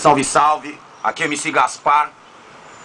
Salve, salve. Aqui é MC Gaspar,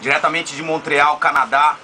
diretamente de Montreal, Canadá.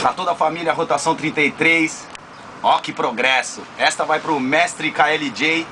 Pra toda a família Rotação 33. Ó que progresso. Esta vai pro mestre KLJ.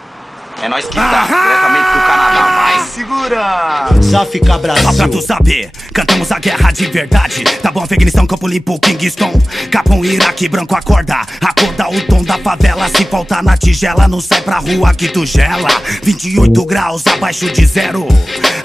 É nós que tá, diretamente do Canadá. Vai, segura! Só fica Brasil. Só pra tu saber, cantamos a guerra de verdade. Tá bom, Afeganistão, Campo Limpo, Kingston. Capão, Iraque, branco, acorda. Acorda o tom da favela. Se faltar na tigela, não sai pra rua que tu gela. 28 graus abaixo de zero.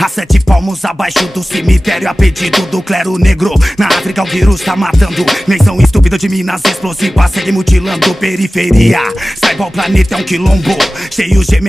A sete palmos abaixo do cemitério. A pedido do clero negro. Na África, o vírus tá matando. Neição estúpida de Minas explosiva. Segue mutilando periferia. Saiba, o planeta é um quilombo. Cheio de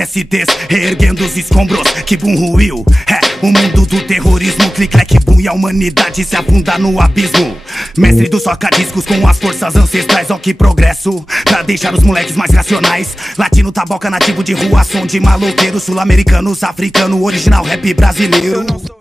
Reerguendo os escombros. Que bum ruiu. É o mundo do terrorismo. Clic, clac, bum. E a humanidade se afunda no abismo. Mestre dos soca-discos com as forças ancestrais. Ó, que progresso. Pra deixar os moleques mais racionais. Latino, taboca, nativo de rua. Som de maloqueiro. Sul-americanos, africano. Original rap brasileiro.